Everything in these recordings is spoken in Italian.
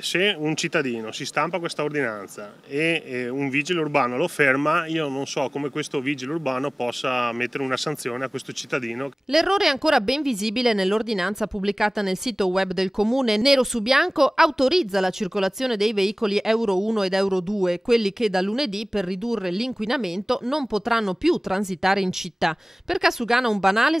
Se un cittadino si stampa questa ordinanza e un vigile urbano lo ferma, io non so come questo vigile urbano possa mettere una sanzione a questo cittadino. L'errore è ancora ben visibile nell'ordinanza pubblicata nel sito web del comune. Nero su bianco autorizza la circolazione dei veicoli Euro 1 ed Euro 2, quelli che da lunedì per ridurre l'inquinamento non potranno più transitare in città. Per Casugana un banale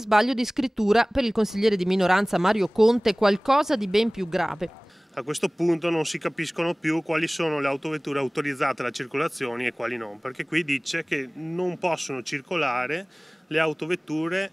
sbaglio di scrittura, per il consigliere di minoranza Mario Conte qualcosa di ben più grave a questo punto non si capiscono più quali sono le autovetture autorizzate alla circolazione e quali non, perché qui dice che non possono circolare le autovetture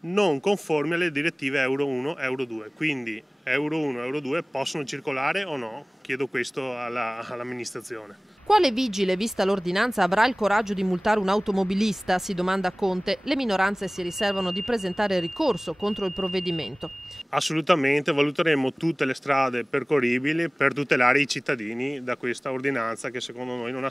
non conformi alle direttive Euro 1 e Euro 2, quindi Euro 1 e Euro 2 possono circolare o no? Chiedo questo all'amministrazione. Quale vigile, vista l'ordinanza, avrà il coraggio di multare un automobilista? Si domanda Conte. Le minoranze si riservano di presentare ricorso contro il provvedimento. Assolutamente, valuteremo tutte le strade percorribili per tutelare i cittadini da questa ordinanza che secondo noi non ha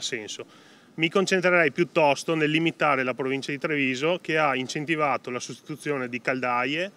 senso. Mi concentrerei piuttosto nel limitare la provincia di Treviso che ha incentivato la sostituzione di caldaie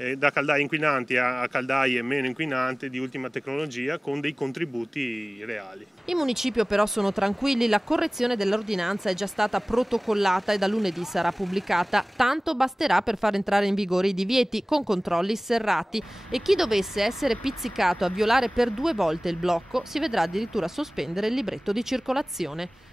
eh, da caldaie inquinanti a, caldaie meno inquinanti di ultima tecnologia con dei contributi reali. I municipio però sono tranquilli, la correzione dell'ordinanza è già stata protocollata e da lunedì sarà pubblicata. Tanto basterà per far entrare in vigore i divieti con controlli serrati e chi dovesse essere pizzicato a violare per due volte il blocco si vedrà addirittura sospendere il libretto di circolazione.